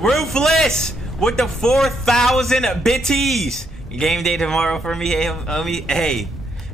Ruthless with the 4,000 bitties. Game day tomorrow for me, hey, homie. Hey,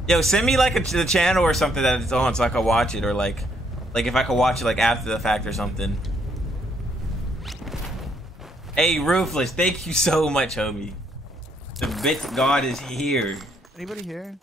yo, send me like a, the channel or something that it's on so I can watch it, or like, like if I could watch it like after the fact or something. Hey, Ruthless, thank you so much, homie. The bit god is here. Anybody here?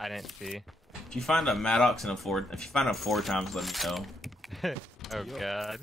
I didn't see. If you find a Maddox in a four, if you find a four times, let me know. oh god.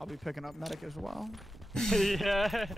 I'll be picking up medic as well. yeah.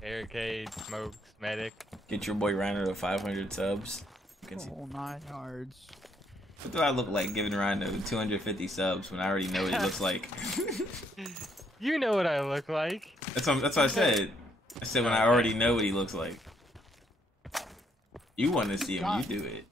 Barricade, smokes, medic. Get your boy Rhino to 500 subs. You can oh, nine yards. What do I look like giving Rhino 250 subs when I already know what he looks like? you know what I look like. That's what, that's what I said. I said when I already know what he looks like. You want to see him, you do it.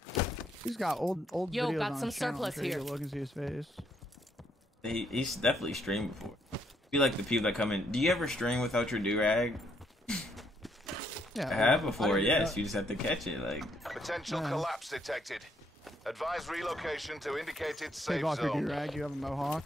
He's got old old Yo, videos got on some channel. surplus I'm sure here. Look and see his face. He, he's definitely streamed before. Be like the people that come in. Do you ever stream without your do rag? Yeah, I have before. I Yes, you just have to catch it. Like Potential Yeah. collapse detected. Advise relocation to indicated Take safe off your zone. do-rag, you have a mohawk.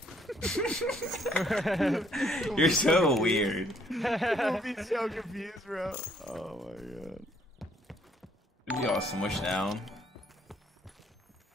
you're so weird. I'll be so confused, bro. Oh my god. You all smushed down.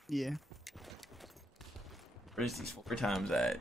Yeah. Where's these four times at?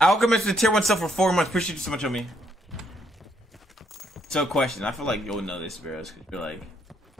Alchemist the tier one stuff for four months. Appreciate you so much on me. So question, I feel like you'll know this, Barrows, because you're like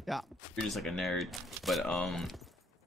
Yeah. you're just like a nerd. But um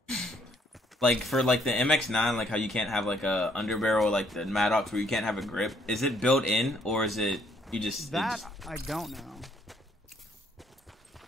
like for like the MX9, like how you can't have like a underbarrel like the Maddox where you can't have a grip. Is it built in or is it you just That just- I don't know.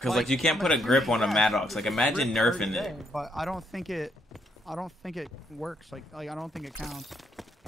Because like, you can't put a grip on a Maddox. Like imagine nerfing it. But I don't think it. I don't think it works. Like like I don't think it counts.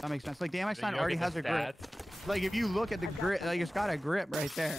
That makes sense. Like the So you MX9 already has a grip. Like if you look at the grip, like it's got a grip right there.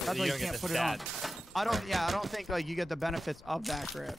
That's why you can't put it on. I don't. Yeah, I don't think like you get the benefits of that grip.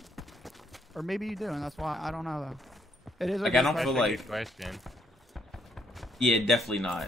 Or maybe you do, and that's why I don't know though. It is Like, I don't question. feel a like- question. Yeah, definitely not.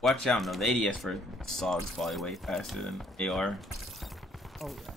Watch out, no. The ADS for Saug is probably way faster than AR. Oh yeah.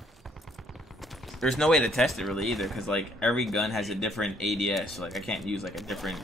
There's no way to test it really either, because like every gun has a different ADS. So, like I can't use like a different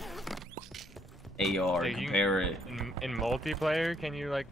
AR and Like, you- compare it. In, in multiplayer, can you like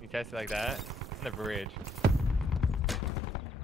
you test it like that? In the bridge.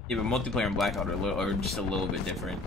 Yeah, but multiplayer and blackout are, a little, are just a little bit different.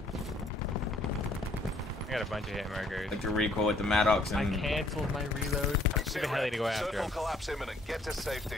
I got a bunch of hit markers. Like the recoil with the Maddox and. I canceled my reload. Who the hell did go after? Circle collapse imminent. Get to safety.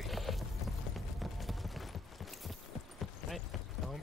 Right. Um,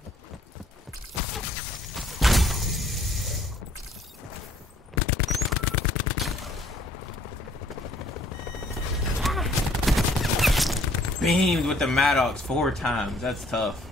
beamed with the Maddox four times. That's tough.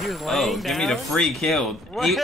Oh, give me the free kill. He-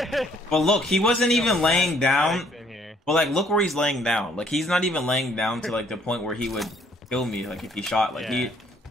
but look, he wasn't even laying down. Alex in here. But like, look where he's laying down. Like, he's not even laying down to like the point where he would kill me. Like, if he shot, like he Yeah.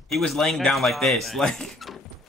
he was laying down like this. Like,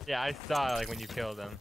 Yeah, I saw like when you killed him.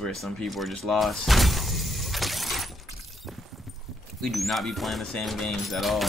Swear some people are just lost. We do not be playing the same games at all.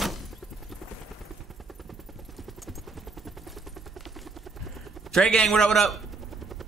Trey gang, what up? What up?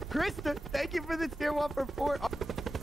Krista, thank you for the tier one for four.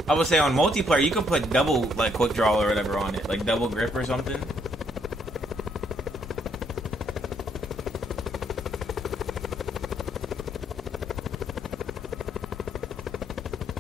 I would say on multiplayer, you could put double like quick draw or whatever on it, like double grip or something.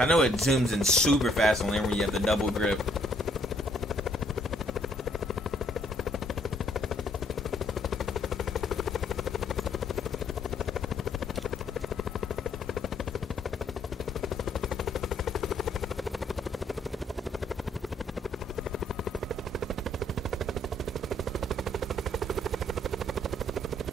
I know it zooms in super fast on there when you have the double grip.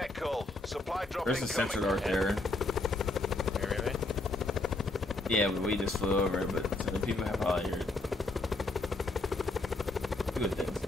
Net call. Supply drop There's a incoming. sensor dart there. Wait, really? Yeah, we just flew over it, but so the people have probably heard. Good things.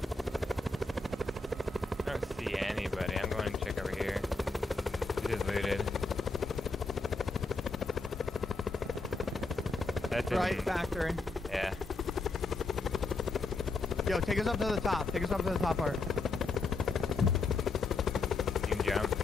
I don't see anybody. I'm going to check over here. This is looted. That's in- factory. Yeah. Yo, take us up to the top. Take us up to the top part. You can jump.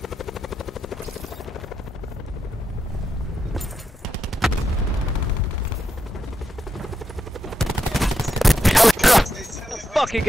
Fucking.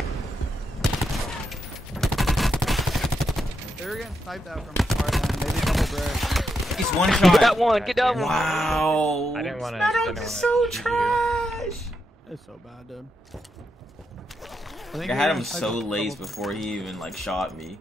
They were getting sniped out from far then. Maybe double brick. He's one shot. Get that one. Get that one. Wow. I didn't wanna- That I arc didn't is so trash. It's so bad, dude. I, I had him so sniped laced before he even like shot me.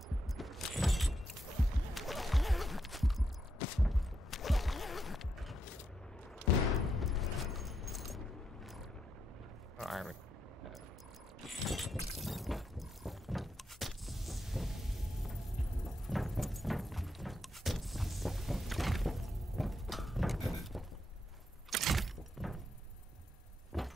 Oh, armor.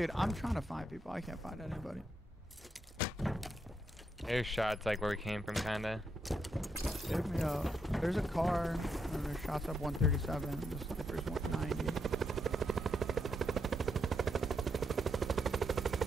Dude, I'm trying to find people. I can't find anybody. There's shots like where we came from, kinda. Me up. There's a car. And there's shots up 137. The sniper's 190.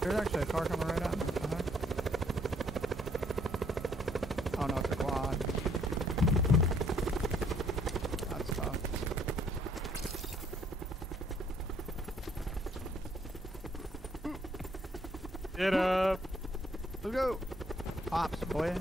There's actually a car coming right at me. What the heck? Oh no, it's a quad. That's tough. Get up. Let's go. Pops, boy.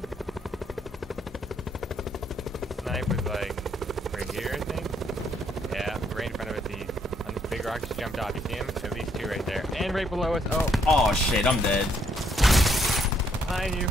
Snipe was like right here, I think. Yeah, right in front of us. He's on this big rock. Just jumped off. You see him? At least two right there. And right below us. Oh, Oh shit, I'm dead. behind you.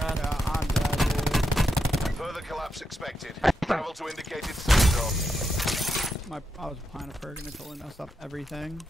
Gone. Yeah, I'm dead, dude. Further collapse expected. Travel to indicated safe zone. My, I was behind a perk and it totally messed up everything.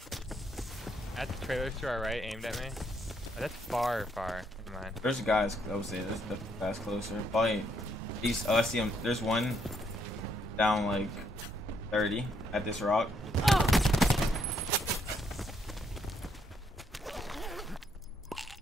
At the trailers to our right, aimed at me. Oh, that's far, far. Mind. There's guys. Say there's the guys closer. Probably east. Oh, I see him. There's one down like 30 at this rock.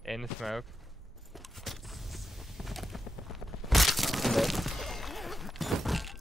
In the smoke.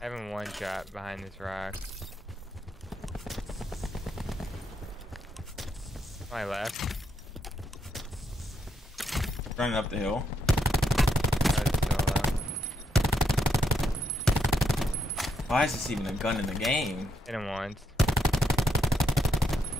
Having one shot behind this rock. My left. Running up the hill. It's still low. Why is this even a gun in the game? Hit him once.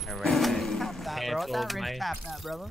I ran it. Tap that, bro. That ring my- tap that, brother.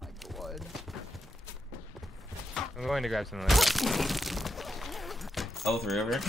My god. I'm going to grab some loot. Oh, three over.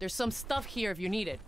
There's some stuff here if you need it.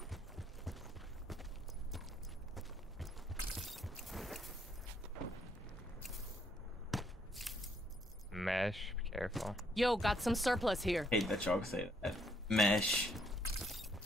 Mesh, be careful. Yo, got some surplus here. Hate that y'all say that. Mesh.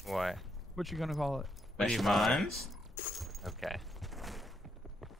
What? What you gonna call it? Mesh you want? mines. Okay.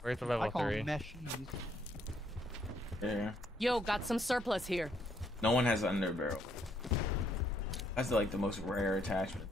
Where's the I level call three? them meshies. Yeah. Yo, got some surplus here. No one has under barrel. That's like the most rare attachment.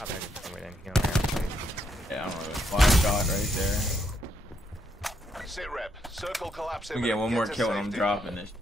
I'll bet it's somewhere in here. Yeah, I don't know. Five shot right there. Sit rep. Circle collapse. I'm getting one more kill and I'm dropping this.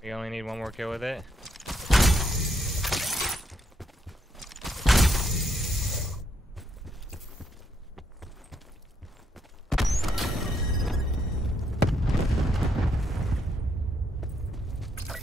We only need one more kill with it.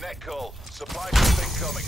Net call. Supply drop incoming.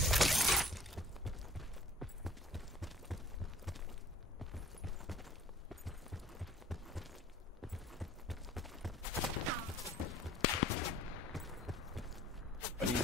What are you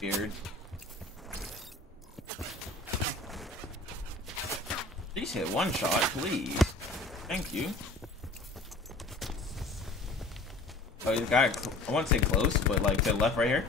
Beard. Please hit one shot, please. Thank you. Oh, you got I want to say close, but like to the left right here.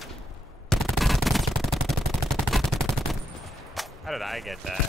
How did I get that?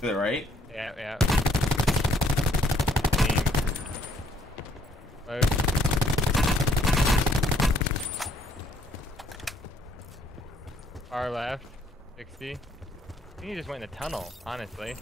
To the right. Yeah, yeah. Close. Far left. 60. I think he just went in the tunnel, honestly.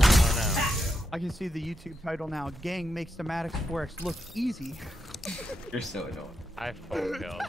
I don't know. I can see the YouTube title now. Gang makes the Maddox 4X look easy. You're so annoying. I full killed.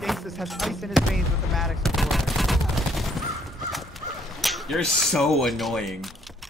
Gangsters has ice in his veins with the Maddox 4X. You're so annoying.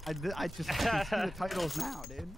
I, th- I just I can see the titles now, dude.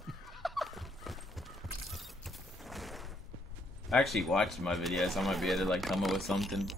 I actually watched my videos. I might be able to like come up with something.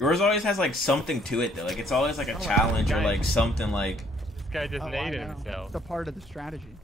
Yours always has like something to it though. Like it's always like a Oh, challenge or like something like. This guy just Oh, I naded himself. It's a part of the strategy.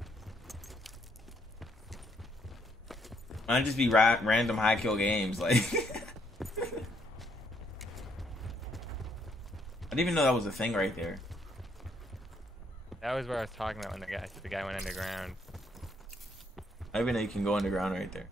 Might just be ra- random high kill games. Like. I didn't even know that was a thing right there. That was what I was talking about when the guy said the guy went underground. I didn't even know you can go underground right there.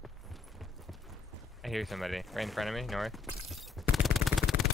I hear somebody right in front of me, north.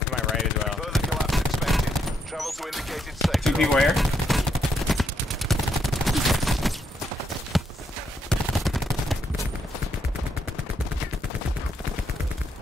To my right as well. Further collapse expected. Travel to indicated safe Two zone. people here.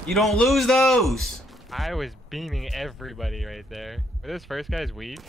You don't lose those. I was beaming everybody right there. Were those first guys weak?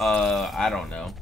Uh, I don't know.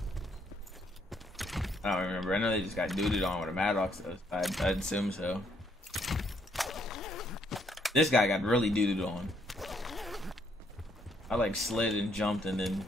I don't remember. I know they just got duded on with a Maddox. I'd, I'd assume so. This guy got really duded on. I like slid and jumped and then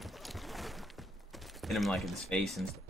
hit him like in his face and stuff.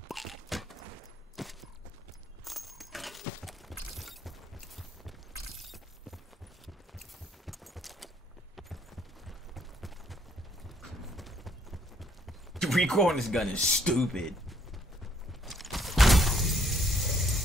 Recoil on this gun is stupid.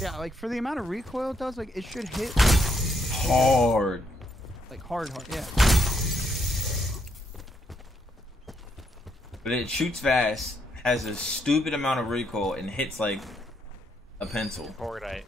Yeah, like for the amount of recoil it does, like it should hit Hard. like hard, hard. Yeah. But it shoots fast, has a stupid amount of recoil, and hits like a pencil. Cordite.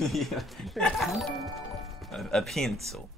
yeah. a, a pencil.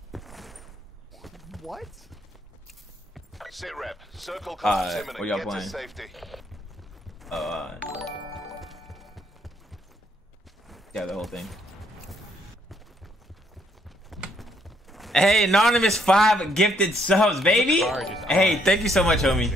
What? Sit rep. Circle Uh, collapse what y'all playing? to safety. Uh, yeah, the whole thing. Hey, anonymous five gifted subs, baby. Hey, thank you so much, homie.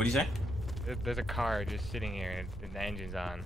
Jason. What do you say? There's a car just sitting here and and the engine's on.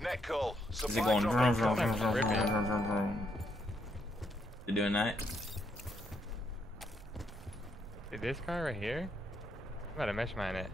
Net call. Is it going? drop Vroom, vroom, vroom, vroom, vroom, vroom, vroom, vroom. You doing that? Is this car right here? I'm about to mesh mine it.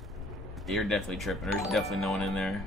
You're definitely tripping. There's definitely no one in there.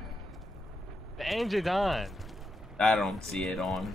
The engine's on. I don't see it on.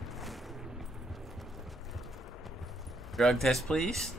Drug test, please.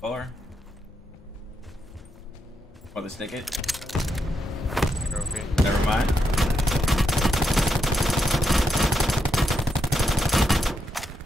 Or. Or the stick it. Trophy. Never mind.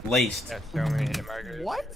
Laced. Got so many hit markers. What?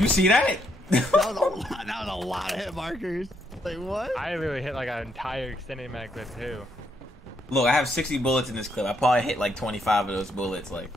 You see that? That was a lot. That was a lot of hit markers. Like what? I literally hit like an entire extended mag clip too. Look, I have 60 bullets in this clip. I probably hit like 25 of those bullets. Like,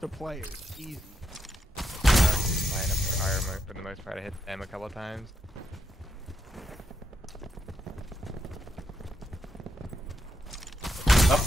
The players, easy. I was line up for armor for the most part. I hit them a couple times.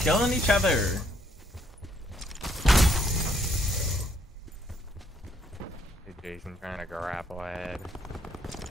Killing each other. Hey, Jason trying to grapple ahead.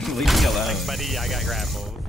Leave me alone. Like, buddy, I got grapples.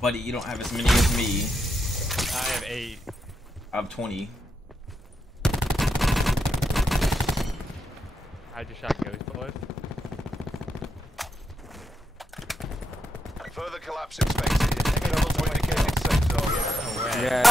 Buddy, you don't have as many as me. I have eight. I have 20. I just shot ghost bullets. Further collapse expected. Travel to indicated safe zone. No way. Yeah.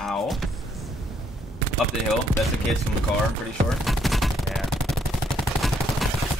Ow. Up the hill. That's the kids from the car, I'm pretty sure. Yeah.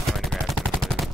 I'm going to grab some loot.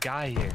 Guy here.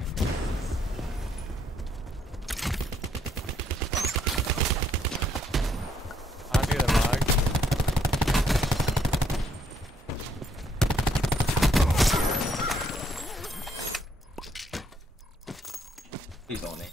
Please don't name.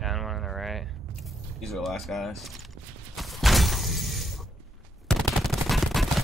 Down one on the right. These are the last guys.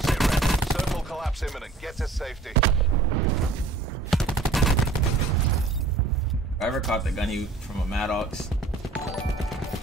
Sit rep. Circle collapse imminent. Get to safety. If I ever caught the gun he from a Maddox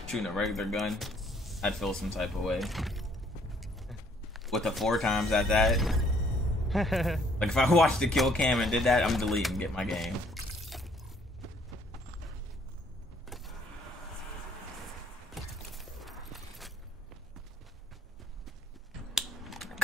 shooting a regular gun, I'd feel some type of way. With the four times at that, like if I watched the kill cam and did that, I'm deleting get my game.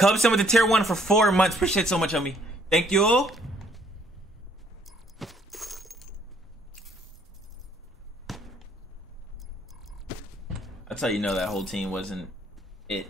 Cubs in with the tier one for four months. Appreciate so much, homie. Thank you. That's how you know that whole team wasn't it.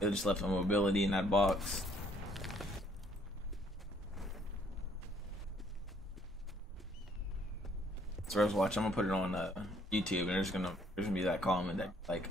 They just left the mobility in that box. So I was watching. I'm gonna put it on uh, YouTube, and there's gonna there's gonna be that comment that like,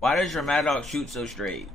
why does your Mad Dog shoot so straight?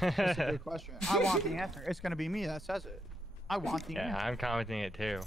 That's a good question. I want the answer. It's gonna be me that says it. I want the yeah, answer. I'm commenting it too.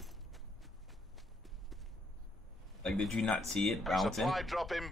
Like, did you not see it bouncing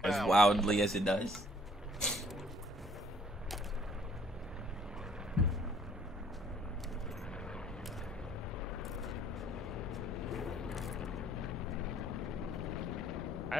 as wildly as it does?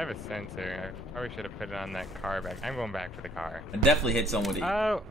Have a sensor. I probably should have put it on that car back. I'm going back for the car. I definitely hit someone with it. Oh.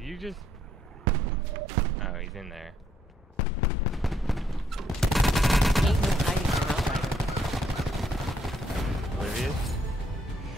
You just. Oh, he's in there. Ain't no hiding from Outrider. Oblivious?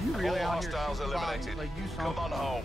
You really All out here hostiles shooting eliminated. like you Come on home.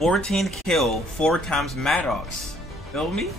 14th kill, four times Maddox. Feel me?